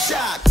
shocked.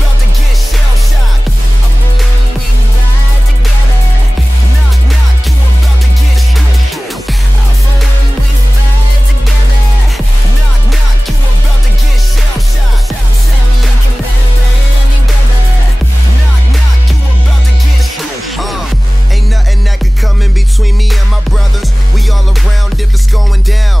going down.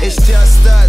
It's just us.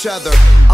each other.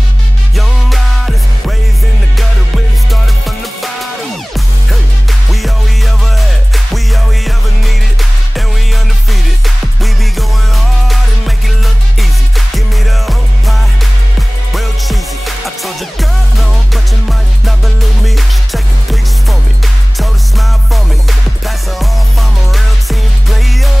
but you might not believe me. Take a picture for me, her smile for me. Pass off, I'm a real team player.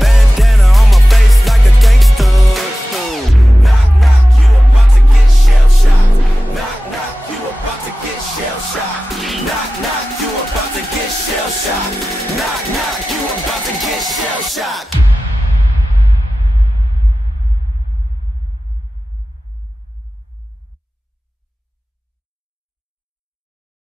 Bandana on my face like a gangster. Knock, knock, you about to get shell shocked. Knock, knock, you about to get shell shocked. Knock, knock, you about to get shell shocked.